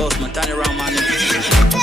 boss, man, turn around, man.